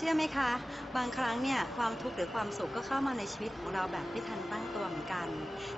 เชื่อไหมคะ บางครั้งเนี่ยความทุกข์หรือความสุขก็เข้ามาในชีวิตของเราแบบไม่ทันตั้งตัวเหมือนกัน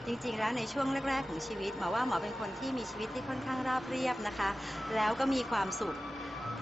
จริงๆ แล้วในช่วงแรก ๆ ของชีวิตหมอว่าหมอเป็นคนที่มีชีวิตที่ค่อนข้างราบเรียบนะคะ แล้วก็มีความสุข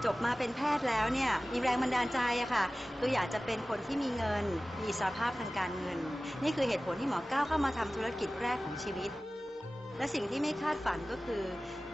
จบมาเป็นแพทย์แล้วเนี่ยมีแรงบันดาลใจอะค่ะคืออยากจะเป็นคนที่มีเงิน มีอิสรภาพทางการเงิน นี่คือเหตุผลที่หมอก้าวเข้ามาทำธุรกิจแรกของชีวิต และสิ่งที่ไม่คาดฝันก็คือ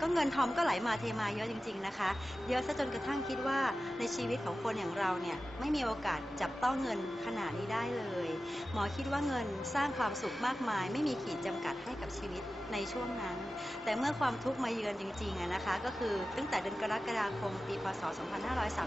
ก็เงินทอมก็ไหลมาเทมาเยอะจริง ๆนะคะ เยอะซะจนกระทั่งคิดว่าในชีวิตของคนอย่างเราเนี่ยไม่มีโอกาสจับต้องเงินขนาดนี้ได้เลย หมอคิดว่าเงินสร้างความสุขมากมาย ไม่มีขีดจำกัดให้กับชีวิตในช่วงนั้น แต่เมื่อความทุกข์มาเยือนจริงๆนะคะ ก็คือตั้งแต่เดือนกรกฎาคมปีพศ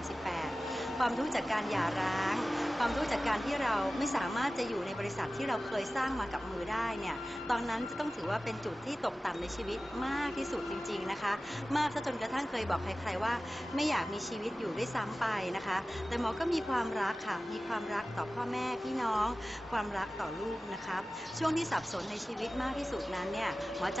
2538 ความทุกข์จากการหย่าร้าง ความทุกข์จากการที่เราไม่สามารถจะอยู่ในบริษัทที่เราเคยสร้างมากับมือได้เนี่ย ตอนนั้นจะต้องถือว่าเป็นจุดที่ตกต่ำในชีวิตมากที่สุดจริง ๆนะคะ มากซะจนกระทั่งเคยบอกใครๆว่า ไม่อยากมีชีวิตอยู่ด้วยซ้ำไปนะคะ แต่หมอก็มีความรักค่ะ มีความรักต่อพ่อแม่พี่น้อง ความรักต่อลูกนะคะช่วงที่สับสนในชีวิตมากที่สุดนั้นเนี่ยหมอจ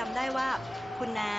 ำได้ว่าคุณน้า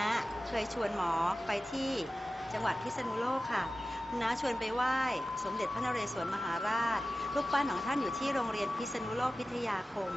เคยชวนหมอไปที่ จังหวัดพิษณุโลกค่ะน้าชวนไปไหว้สมเด็จพระนเรศวรมหาราชรูปปั้นของท่านอยู่ที่โรงเรียนพิษณุโลกพิทยาคม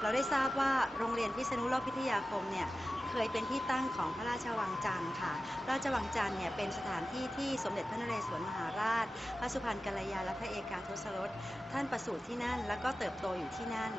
เราได้ทราบว่าโรงเรียนพิษณุโลกพิทยาคมเนี่ยเคยเป็นที่ตั้งของพระราชวังจันทร์ค่ะ ราชวังจันทร์เนี่ยเป็นสถานที่ที่สมเด็จพระนเรศวรมหาราช พระสุพรรณกัลยาและพระเอกาทศรสท่านประสูติที่นั่น แล้วก็เติบโตอยู่ที่นั่น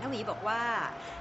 นหวีบอกว่า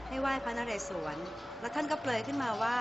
ให้ไหว้พระนเรศวร แล้วท่านก็เปลยขึ้นมาว่า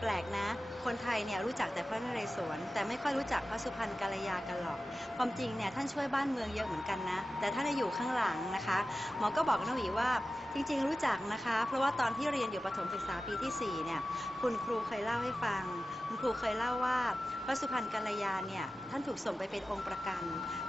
แปลกนะ คนไทยเนี่ยรู้จักแต่พระนเรศวรแต่ไม่ค่อยรู้จักพระสุพรรณกัลยากันหรอก ความจริงเนี่ยท่านช่วยบ้านเมืองเยอะเหมือนกันนะ แต่ท่านอยู่ข้างหลังนะคะหมอก็บอกนหวีว่าจริงๆรู้จักนะคะ เพราะว่าตอนที่เรียนอยู่ประถมศึกษาปีที่4เนี่ยคุณครูเคยเล่าให้ฟัง คุณครูเคยเล่าว่าพระสุพรรณกัลยาเนี่ยท่านถูกส่งไปเป็นองค์ประกัน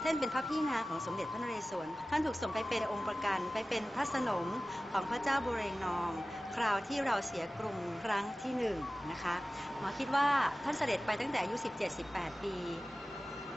ท่านเป็นพระพี่นางของสมเด็จพระนเรศวรท่านถูกส่งไปเป็นองค์ประกัน ไปเป็นพระสนมของพระเจ้าบุเรงนอง คราวที่เราเสียกรุงครั้งที่หนึ่งนะคะหมอคิดว่าท่านเสด็จไปตั้งแต่อายุ17-18 ปี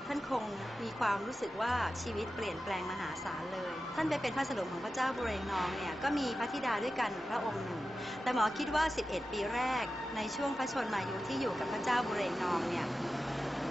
ท่านคงมีความรู้สึกว่าชีวิตเปลี่ยนแปลงมหาศาลเลย ท่านไปเป็นพระสนมของพระเจ้าบุเรงนองเนี่ยก็มีพระธิดาด้วยกันพระองค์หนึ่ง แต่หมอคิดว่า 11 ปีแรกในช่วงพระชนมายุที่อยู่กับพระเจ้าบุเรงนองเนี่ย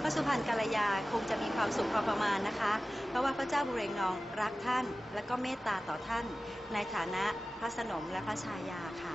พระสุพรรณกัลยาคงจะมีความสุขพอประมาณนะคะ เพราะว่าพระเจ้าบุเรงนองรักท่าน และก็เมตตาต่อท่าน ในฐานะพระสนมและพระชายาค่ะ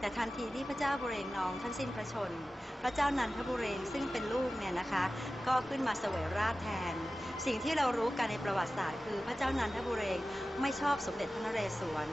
แต่ทันทีที่พระเจ้าบุเรงนองท่านสิ้นพระชน พระเจ้านันทบุเรงซึ่งเป็นลูกเนี่ยนะคะ ก็ขึ้นมาเสวยราชแทน สิ่งที่เรารู้กันในประวัติศาสตร์ คือพระเจ้านันทบุเรงไม่ชอบสมเด็จพระนเรศวร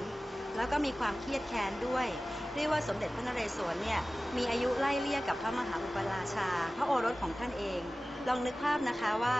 แล้วก็มีความเครียดแค้นด้วย เรียกว่าสมเด็จพระนเรศวรเนี่ยมีอายุไล่เลี่ยกับพระมหาอุปราชา พระโอรสของท่านเอง ลองนึกภาพนะคะว่า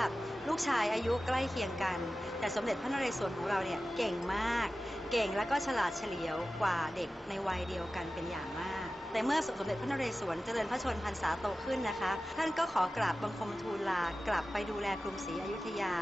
ลูกชายอายุใกล้เคียงกัน แต่สมเด็จพระนเรศวรของเราเนี่ยเก่งมาก เก่งและก็ฉลาดเฉลียวกว่าเด็กในวัยเดียวกันเป็นอย่างมาก แต่เมื่อสมเด็จพระนเรศวรเจริญพระชนพรรษาโตขึ้นนะคะ ท่านก็ขอกราบบังคมทูลลากลับไปดูแลกรุงศรีอยุธยา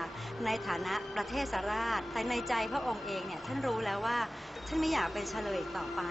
ในฐานะประเทศราชแต่ในใจพระองค์เองเนี่ยท่านรู้แล้วว่าท่านไม่อยากเป็นเฉลยอีกต่อไป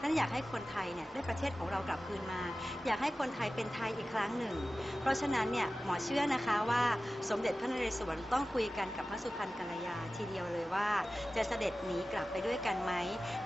ท่านอยากให้คนไทยเนี่ยได้ประเทศของเรากลับคืนมา อยากให้คนไทยเป็นไทยอีกครั้งหนึ่ง เพราะฉะนั้นเนี่ยหมอเชื่อนะคะว่าสมเด็จพระนเรศวรต้องคุยกันกับพระสุพรรณกัลยาทีเดียวเลยว่า จะเสด็จหนีกลับไปด้วยกันไหม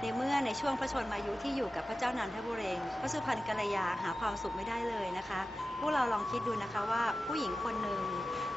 ในเมื่อในช่วงพระชนมายุที่อยู่กับพระเจ้านันทบุเรงพระสุพรรณกัลยาหาความสุขไม่ได้เลยนะคะ พวกเราลองคิดดูนะคะว่าผู้หญิงคนหนึ่ง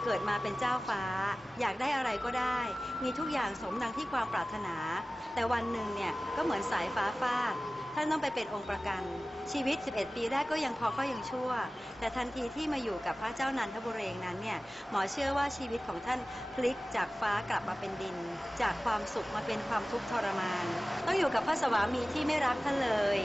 เกิดมาเป็นเจ้าฟ้า อยากได้อะไรก็ได้ มีทุกอย่างสมดังที่ความปรารถนา แต่วันหนึ่งเนี่ยก็เหมือนสายฟ้าฟาดท่านต้องไปเป็นองค์ประกัน ชีวิต 11 ปีแรกก็ยังพอก็ยังชั่ว แต่ทันทีที่มาอยู่กับพระเจ้านันทบุเรงนั้นเนี่ยหมอเชื่อว่าชีวิตของท่านพลิกจากฟ้ากลับมาเป็นดิน จากความสุขมาเป็นความทุกข์ทรมาน ต้องอยู่กับพระสวามีที่ไม่รักท่านเลย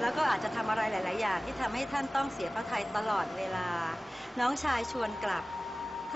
แล้วก็อาจจะทำอะไรหลาย ๆ อย่างที่ทำให้ท่านต้องเสียพระทัยตลอดเวลา น้องชายชวนกลับ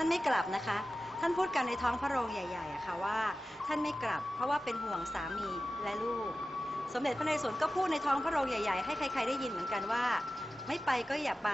ท่านไม่กลับนะคะ ท่านพูดกันในท้องพระโรงใหญ่ๆอะค่ะว่า ท่านไม่กลับ เพราะว่าเป็นห่วงสามีและลูก สมเด็จพระนเรศวรก็พูดในท้องพระโรงใหญ่ๆ ให้ใคร ๆได้ยินเหมือนกันว่า ไม่ไปก็อย่าไป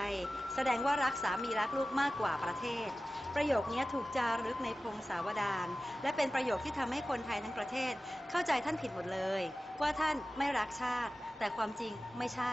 แสดงว่ารักสามีรักลูกมากกว่าประเทศ ประโยคนี้ถูกจารึกในพงศาวดารและเป็นประโยคที่ทำให้คนไทยทั้งประเทศ เข้าใจท่านผิดหมดเลย ว่าท่านไม่รักชาติ แต่ความจริงไม่ใช่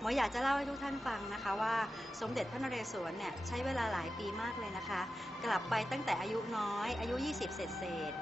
หมออยากจะเล่าให้ทุกท่านฟังนะคะว่าสมเด็จพระนเรศวรเนี่ยใช้เวลาหลายปีมากเลยนะคะ กลับไปตั้งแต่อายุน้อย อายุ 20 เศษเศษ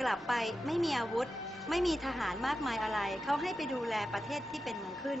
กลับไปไม่มีอาวุธ ไม่มีทหารมากมายอะไร เขาให้ไปดูแลประเทศที่เป็นเมืองขึ้น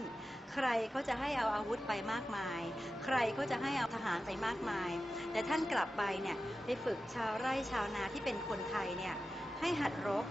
ใครเขาจะให้เอาอาวุธไปมากมาย ใครเขาจะให้เอาทหารไปมากมาย แต่ท่านกลับไปเนี่ยไปฝึกชาวไร่ชาวนาที่เป็นคนไทยเนี่ยให้หัดรบ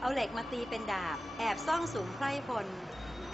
เอาเหล็กมาตีเป็นดาบ แอบซ่องสูงไพร่พล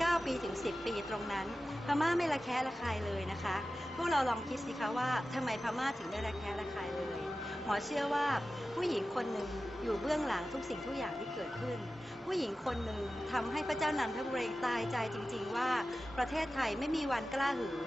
9 ปีถึง 10 ปีตรงนั้น พม่าไม่ระแคะระคายเลยนะคะ พวกเราลองคิดสิคะว่าทำไมพม่าถึงได้ระแคะระคายเลย หมอเชื่อว่าผู้หญิงคนหนึ่งอยู่เบื้องหลังทุกสิ่งทุกอย่างที่เกิดขึ้น ผู้หญิงคนหนึ่งทำให้พระเจ้านันทบุรีตายใจจริง ๆ ว่าประเทศไทยไม่มีวันกล้าหือ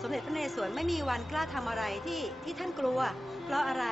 สมเด็จพระนเรศวรไม่มีวันกล้าทำอะไรที่ที่ท่านกลัว เพราะอะไร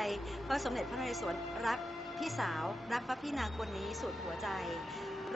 เพราะสมเด็จพระนเรศวรรักพี่สาวรักพระพี่นางคนนี้สุดหัวใจ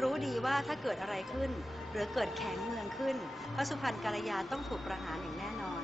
รู้ดีว่าถ้าเกิดอะไรขึ้น หรือเกิดแข็งเมืองขึ้น พระสุพรรณกัลยาต้องถูกประหารอย่างแน่นอน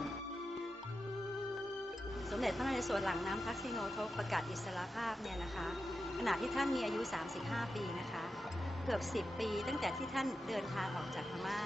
สมเด็จพระนเรศวรหลังน้ำทักษิโนทกประกาศอิสรภาพเนี่ยนะคะขณะที่ท่านมีอายุ 35 ปีนะคะ เกือบ 10 ปี ตั้งแต่ที่ท่านเดินทางออกจากพม่า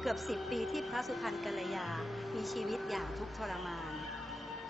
เกือบ 10 ปีที่พระสุพรรณกัลยา มีชีวิตอย่างทุกข์ทรมาน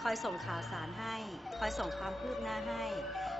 คอยส่งข่าวสารให้ คอยส่งความคืบหน้าให้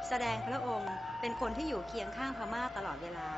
แสดงพระองค์เป็นคนที่อยู่เคียงข้างพม่าตลอดเวลา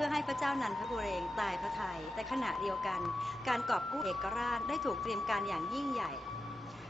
พื่อให้พระเจ้านันทบุเรงตายพระทัยแต่ขณะเดียวกัน การกอบกู้เอกราชได้ถูกเตรียมการอย่างยิ่งใหญ่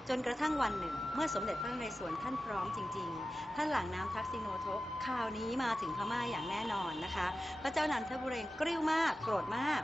จนกระทั่งวันหนึ่ง เมื่อสมเด็จพระนเรศวรท่านพร้อมจริง ๆ ท่านหลังน้ำทักษิโนทกข่าวนี้มาถึงพม่าอย่างแน่นอนนะคะ พระเจ้านันทบุเรงกริ้วมากโกรธมาก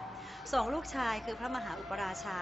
ส่งลูกชายคือพระมหาอุปราชา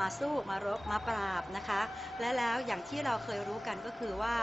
มาสู้มารบมาปราบนะคะ และแล้วอย่างที่เราเคยรู้กันก็คือว่า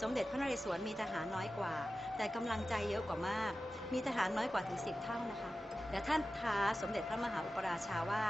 สมเด็จพระนเรศวรมีทหารน้อยกว่า แต่กำลังใจเยอะกว่ามาก มีทหารน้อยกว่าถึง10เท่านะคะแต่ท่านท้าสมเด็จพระมหาอุปราชาว่า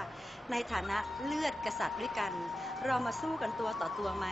ในฐานะเลือดกษัตริย์ด้วยกัน เรามาสู้กันตัวต่อตัวไหม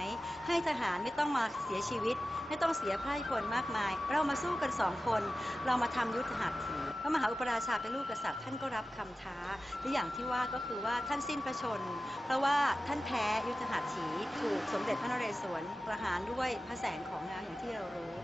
ให้ทหารไม่ต้องมาเสียชีวิต ไม่ต้องเสียพ่ายพลมากมาย เรามาสู้กันสองคน เรามาทำยุทธหัตถี พระมหาอุปราชาเป็นลูกกษัตริย์ท่านก็รับคำท้าและอย่างที่ว่าก็คือว่าท่านสิ้นพระชน เพราะว่าท่านแพ้ยุทธหัตถีถูกสมเด็จพระนเรศวรประหารด้วยพระแสงของนางอย่างที่เรารู้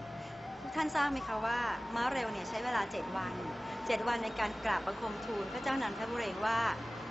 ท่านทราบไหมคะว่าม้าเร็วเนี่ยใช้เวลา 7 วัน 7 วันในการกราบบังคมทูลพระเจ้านันทบุเรงว่า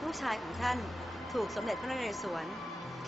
ลูกชายของท่านถูกสมเด็จพระนเรศวร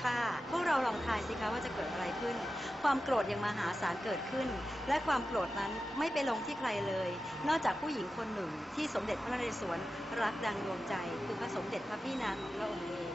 ฆ่า พวกเราลองทายสิคะว่าจะเกิดอะไรขึ้น ความโกรธยังมหาศาลเกิดขึ้น และความโกรธนั้นไม่ไปลงที่ใครเลย นอกจากผู้หญิงคนหนึ่งที่สมเด็จพระนเรศวรรักดังดวงใจ คือพระสมเด็จพระพี่นางของพระองค์เอง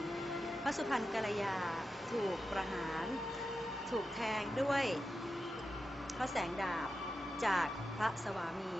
พระสุพรรณกัลยาถูกประหาร ถูกแทงด้วยพระแสงดาบจากพระสวามี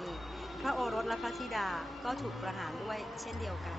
พระโอรสและพระธิดาก็ถูกประหารด้วยเช่นเดียวกัน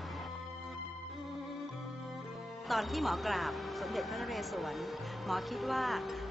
ตอนที่หมอกราบสมเด็จพระนเรศวรหมอคิดว่า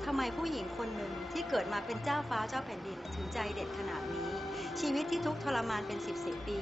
ทำไมผู้หญิงคนหนึ่งที่เกิดมาเป็นเจ้าฟ้าเจ้าแผ่นดินถึงใจเด็ดขนาดนี้ ชีวิตที่ทุกทรมานเป็น 10บสปี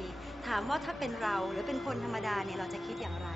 ถามว่าถ้าเป็นเราหรือเป็นคนธรรมดาเนี่ยเราจะคิดอย่างไร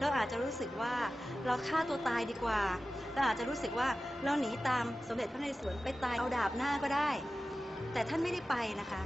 เราอาจจะรู้สึกว่าเราฆ่าตัวตายดีกว่า เราอาจจะรู้สึกว่าเราหนีตามสมเด็จพระนเรศวรไปตายเอาดาบหน้าก็ได้ แต่ท่านไม่ได้ไปนะคะ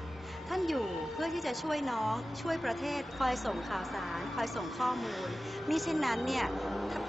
ท่านอยู่เพื่อที่จะช่วยน้อง ช่วยประเทศ คอยส่งข่าวสาร คอยส่งข้อมูลมิเช่นนั้นเนี่ย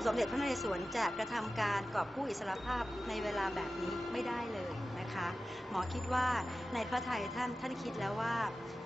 สมเด็จพระนเรศวรจะกระทำการกอบกู้อิสรภาพในเวลาแบบนี้ไม่ได้เลยนะคะ หมอคิดว่าในพระทัยท่านท่านคิดแล้วว่า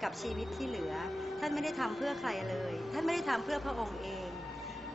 กับชีวิตที่เหลือ ท่านไม่ได้ทำเพื่อใครเลย ท่านไม่ได้ทำเพื่อพระองค์เอง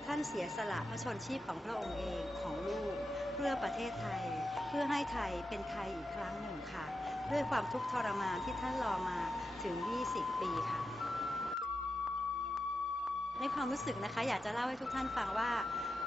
ท่านเสียสละพระชนชีพของพระองค์เองของลูก เพื่อประเทศไทย เพื่อให้ไทยเป็นไทยอีกครั้งหนึ่งค่ะ ด้วยความทุกข์ทรมานที่ท่านรอมาถึง 20 ปีค่ะ ในความรู้สึกนะคะ อยากจะเล่าให้ทุกท่านฟังว่า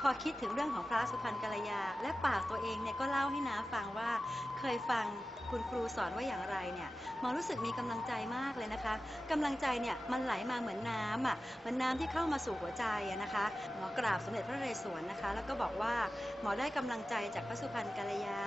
พอคิดถึงเรื่องของพระสุพรรณกัลยา และปากตัวเองเนี่ยก็เล่าให้น้าฟังว่าเคยฟัง คุณครูสอนว่าอย่างไรเนี่ยหมอรู้สึกมีกำลังใจมากเลยนะคะกำลังใจเนี่ยมันไหลมาเหมือนน้ำอะเหมือนน้ำที่เข้ามาสู่หัวใจอะนะคะหมอกราบสมเด็จพระนเรศวรนะคะ แล้วก็บอกว่าหมอได้กำลังใจจากพระสุพรรณกัลยา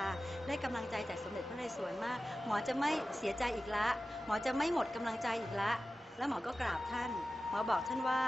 ได้กำลังใจจากสมเด็จพระนเรศวรมาก หมอจะไม่เสียใจอีกละ หมอจะไม่หมดกำลังใจอีกละ แล้วหมอก็กราบท่าน หมอบอกท่านว่า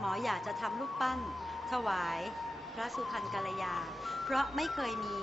หมออยากจะทำรูปปั้น ถวาย พระสุพรรณกัลยา เพราะไม่เคยมี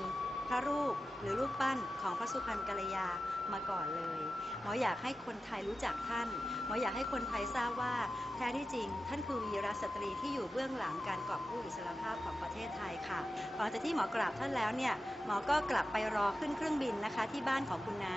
ระรูปหรือรูปปั้นของพระสุพรรณกัลยามาก่อนเลย หมออยากให้คนไทยรู้จักท่าน หมออยากให้คนไทยทราบว่าแท้ที่จริง ท่านคือวีรสตรีที่อยู่เบื้องหลังการกอบกู้อิสรภาพของประเทศไทยค่ะหลังจากที่หมอกราบท่านแล้วเนี่ยหมอก็กลับไปรอขึ้นเครื่องบินนะคะ ที่บ้านของคุณน้า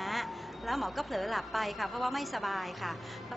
แล้วหมอก็เผลอหลับไปค่ะเพราะว่าไม่สบายค่ะ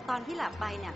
ตอนที่หลับไปเนี่ย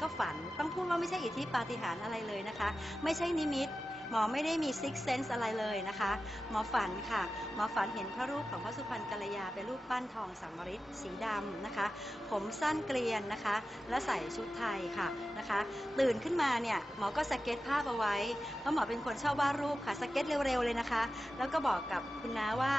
ก็ฝันต้องพูดว่าไม่ใช่อิทธิปาฏิหาริย์อะไรเลยนะคะ ไม่ใช่นิมิต หมอไม่ได้มีซิกเซนส์อะไรเลยนะคะ หมอฝันค่ะ หมอฝันเห็นพระรูปของพระสุพรรณกัลยาเป็นรูปปั้นทองสัมฤทธิ์สีดำนะคะ ผมสั้นเกลียนนะคะ และใส่ชุดไทยค่ะนะคะ ตื่นขึ้นมาเนี่ยหมอก็สเก็ตภาพเอาไว้เพราะหมอเป็นคนชอบวาดรูปค่ะสเก็ตเร็วๆเลยนะคะ แล้วก็บอกกับคุณน้าว่า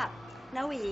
นวี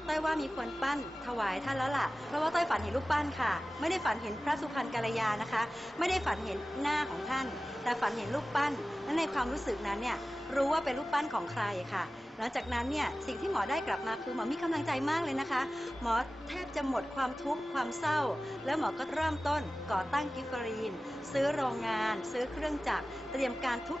ต้อยว่ามีคนปั้นถวายท่านแล้วล่ะ เพราะว่าต้อยฝันเห็นรูปปั้นค่ะ ไม่ได้ฝันเห็นพระสุพรรณกัลยานะคะ ไม่ได้ฝันเห็นหน้าของท่าน แต่ฝันเห็นรูปปั้นและในความรู้สึกนั้นเนี่ยรู้ว่าเป็นรูปปั้นของใครค่ะ หลังจากนั้นเนี่ยสิ่งที่หมอได้กลับมาคือหมอมีกำลังใจมากเลยนะคะ หมอแทบจะหมดความทุกข์ความเศร้า แล้วหมอก็เริ่มต้นก่อตั้งกิฟฟรีน ซื้อโรงงาน ซื้อเครื่องจักรเตรียมการทุก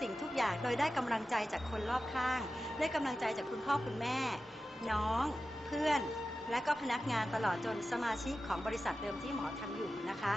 สิ่งทุกอย่าง โดยได้กำลังใจจากคนรอบข้าง ได้กำลังใจจากคุณพ่อคุณแม่ น้อง เพื่อน และก็พนักงานตลอดจนสมาชิกของบริษัทเดิมที่หมอทำอยู่นะคะ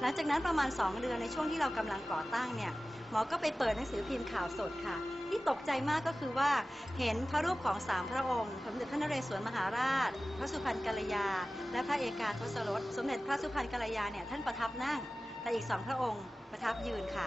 หลังจากนั้นประมาณ 2 เดือนในช่วงที่เรากำลังก่อตั้งเนี่ยหมอก็ไปเปิดหนังสือพิมพ์ข่าวสดค่ะ ที่ตกใจมากก็คือว่าเห็นพระรูปของสามพระองค์ สมเด็จพระนเรศวรมหาราช พระสุพรรณกัลยา และพระเอกาทศรสสมเด็จพระสุพรรณกัลยาเนี่ยท่านประทับนั่ง แต่อีกสองพระองค์ประทับยืนค่ะ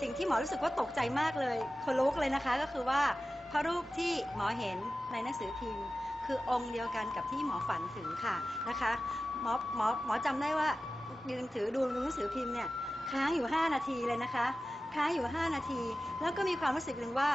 สิ่งที่หมอรู้สึกว่าตกใจมากเลยคนลุกเลยนะคะก็คือว่า พระรูปที่หมอเห็นในหนังสือพิมพ์คือองค์เดียวกันกับที่หมอฝันถึงค่ะนะคะหมอหมอหมอจำได้ว่ายืนถือดูหนังสือพิมพ์เนี่ยค้างอยู่ 5 นาทีเลยนะคะ ค้างอยู่ 5 นาที แล้วก็มีความรู้สึกหนึ่งว่า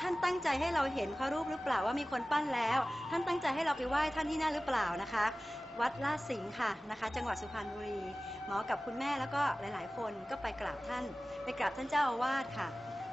ท่านตั้งใจให้เราเห็นพระรูปหรือเปล่าว่ามีคนปั้นแล้ว ท่านตั้งใจให้เราไปไหว้ท่านที่นั่นหรือเปล่านะคะ วัดลาดสิงห์ค่ะนะคะ จังหวัดสุพรรณบุรี หมอกับคุณแม่แล้วก็หลาย ๆ คนก็ไปกราบท่าน ไปกราบท่านเจ้าอาวาสค่ะ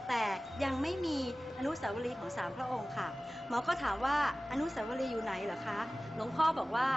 แต่ยังไม่มีอนุสาวรีย์ของสามพระองค์ค่ะ หมอก็ถามว่าอนุสาวรีย์อยู่ไหนเหรอคะ หลวงพ่อบอกว่า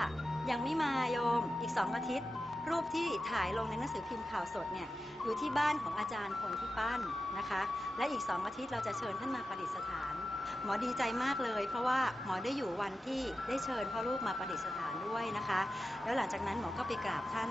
ยังไม่มาโยมอีกสองอาทิตย์ รูปที่ถ่ายลงในหนังสือพิมพ์ข่าวสดเนี่ยอยู่ที่บ้านของอาจารย์คนที่ปั้นนะคะ และอีกสองอาทิตย์เราจะเชิญท่านมาประดิษฐาน หมอดีใจมากเลย เพราะว่าหมอได้อยู่วันที่ได้เชิญพระรูปมาประดิษฐานด้วยนะคะ แล้วหลังจากนั้นหมอก็ไปกราบท่าน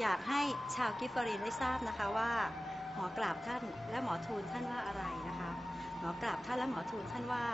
อยากให้ชาวกิฟเฟอรีนได้ทราบนะคะว่า หมอกราบท่านและหมอทูลท่านว่าอะไรนะคะ หมอกราบท่านและหมอทูลท่านว่า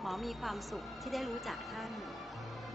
หมอมีความสุขที่ได้รู้จักท่าน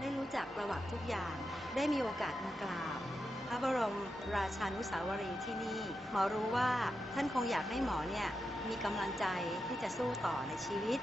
ได้รู้จักประวัติทุกอย่าง ได้มีโอกาสมากราบ พระบรมราชานุสาวรีย์ที่นี่ หมอรู้ว่าท่านคงอยากให้หมอเนี่ยมีกำลังใจที่จะสู้ต่อในชีวิต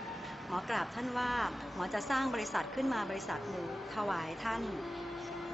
หมอกราบท่านว่า หมอจะสร้างบริษัทขึ้นมาบริษัทหนึ่งถวายท่าน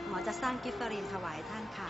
หมอจะสร้างกิฟเฟรีนถวายท่านค่ะ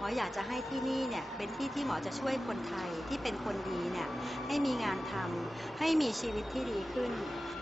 หมออยากจะให้ที่นี่เนี่ยเป็นที่ที่หมอจะช่วยคนไทยที่เป็นคนดีเนี่ยให้มีงานทำให้มีชีวิตที่ดีขึ้น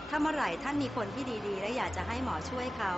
ถ้าเมื่อไหร่ท่านมีคนที่ดีๆ และอยากจะให้หมอช่วยเขา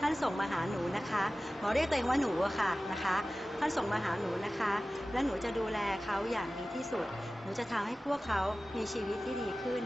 ท่านส่งมาหาหนูนะคะ หมอเรียกตัวเองว่าหนูค่ะนะคะ ท่านส่งมาหาหนูนะคะ และหนูจะดูแลเขาอย่างดีที่สุด หนูจะทำให้พวกเขามีชีวิตที่ดีขึ้น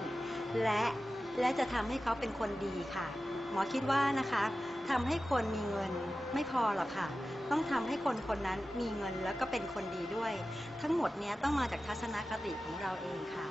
และและจะทำให้เขาเป็นคนดีค่ะ หมอคิดว่านะคะทำให้คนมีเงินไม่พอหรอกค่ะ ต้องทำให้คนคนนั้นมีเงินแล้วก็เป็นคนดีด้วย ทั้งหมดนี้ต้องมาจากทัศนคติของเราเองค่ะ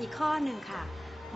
อีกข้อหนึ่งค่ะ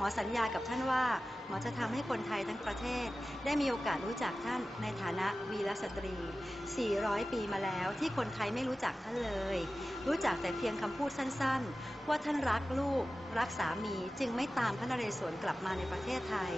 มอสัญญากับท่านว่า หมอจะทำให้คนไทยทั้งประเทศ ได้มีโอกาสรู้จักท่านในฐานะวีรสตรี 400 ปีมาแล้วที่คนไทยไม่รู้จักท่านเลย รู้จักแต่เพียงคำพูดสั้นๆ ว่าท่านรักลูก รักสามีจึงไม่ตามพระนเรศวรกลับมาในประเทศไทย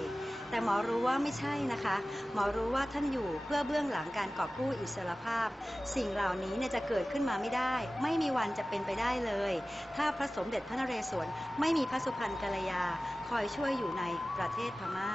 แต่หมอรู้ว่าไม่ใช่นะคะ หมอรู้ว่าท่านอยู่เพื่อเบื้องหลังการกอบกู้อิสรภาพ สิ่งเหล่านี้เนี่ยจะเกิดขึ้นมาไม่ได้ ไม่มีวันจะเป็นไปได้เลย ถ้าพระสมเด็จพระนเรศวรไม่มีพระสุพรรณกัลยาคอยช่วยอยู่ในประเทศพม่า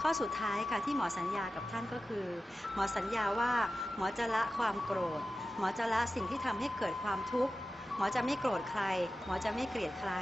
ข้อสุดท้ายค่ะที่หมอสัญญากับท่านก็คือ หมอสัญญาว่าหมอจะละความโกรธ หมอจะละสิ่งที่ทำให้เกิดความทุกข์หมอจะไม่โกรธใคร หมอจะไม่เกลียดใคร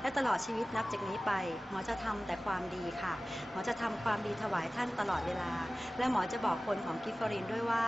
และตลอดชีวิตนับจากนี้ไป หมอจะทำแต่ความดีค่ะ หมอจะทำความดีถวายท่านตลอดเวลา และหมอจะบอกคนของกิฟฟอรินด้วยว่า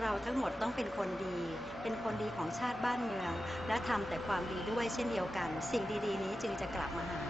เราทั้งหมดต้องเป็นคนดี เป็นคนดีของชาติบ้านเมือง และทำแต่ความดีด้วยเช่นเดียวกัน สิ่งดีๆ นี้จึงจะกลับมาหา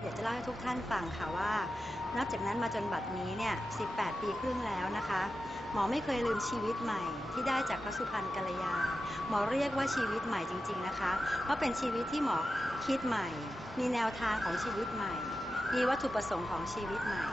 เดี๋ยวจะเล่าให้ทุกท่านฟังค่ะว่า นับจากนั้นมาจนบัดนี้เนี่ย 18 ปีครึ่งแล้วนะคะ หมอไม่เคยลืมชีวิตใหม่ที่ได้จากพระสุพรรณกัลยา หมอเรียกว่าชีวิตใหม่จริง ๆนะคะ เพราะเป็นชีวิตที่หมอคิดใหม่ มีแนวทางของชีวิตใหม่ มีวัตถุประสงค์ของชีวิตใหม่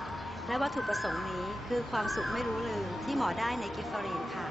และวัตถุประสงค์นี้คือความสุขไม่รู้ลืมที่หมอได้ในกิฟเฟอรีนค่ะ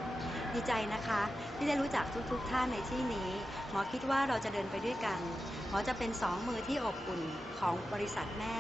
ดีใจนะคะ ที่ได้รู้จักทุกๆทท่านในที่นี้ หมอคิดว่าเราจะเดินไปด้วยกัน หมอจะเป็นสองมือที่อบอุ่นของบริษัทแม่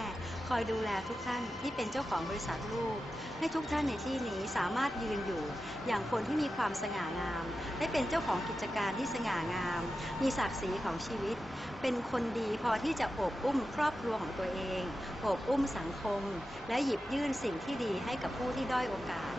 คอยดูแลทุกท่านที่เป็นเจ้าของบริษัทลูก ให้ทุกท่านในที่นี้สามารถยืนอยู่ อย่างคนที่มีความสง่างาม ได้เป็นเจ้าของกิจการที่สง่างาม มีศักดิ์ศรีของชีวิต เป็นคนดีพอที่จะอบอุ้มครอบครัวของตัวเอง อบอุ้มสังคม และหยิบยื่นนสิ่งที่ดีให้กับผู้ที่ด้อยโอกาส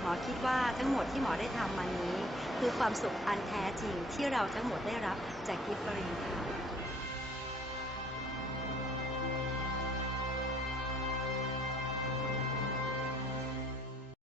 หมอคิดว่าทั้งหมดที่หมอได้ทำมานี้ คือความสุขอันแท้จริงที่เราทั้งหมดได้รับจากกิฟต์บรินค่ะ